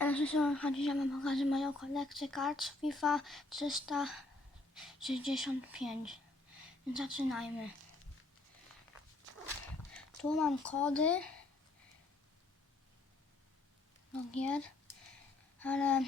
Chodzi, że wam pokażę moją kolekcję kart FIFA 365. Więc zaczynajmy. Tu mam kody do gier, ale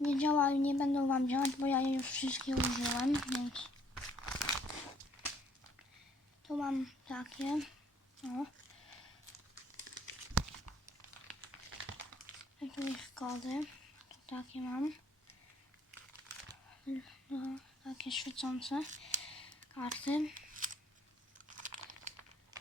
nie działają, nie będą wam działać, bo ja je już wszystkie użyłem, więc tu mam takie. O. Jakieś kody. Tu takie mam. No, takie świecące karty.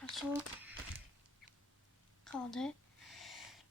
A tu kody.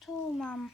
Tu mam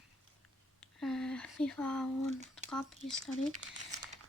e, FIFA World Cup History.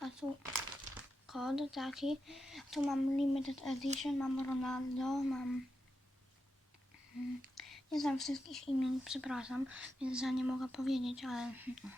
A tu kod taki. Tu mam Limited Edition, mam Ronaldo, mam... mm, Nie znam wszystkich imion, przepraszam, więc za nie mogę powiedzieć, ale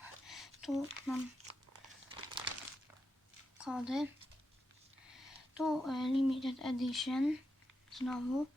tu mam kody. Tu e, Limited Edition znowu.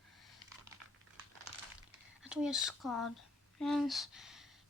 A tu jest kod, więc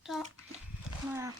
to moja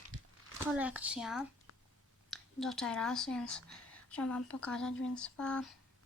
kolekcja do teraz, więc chciałam wam pokazać, więc pa.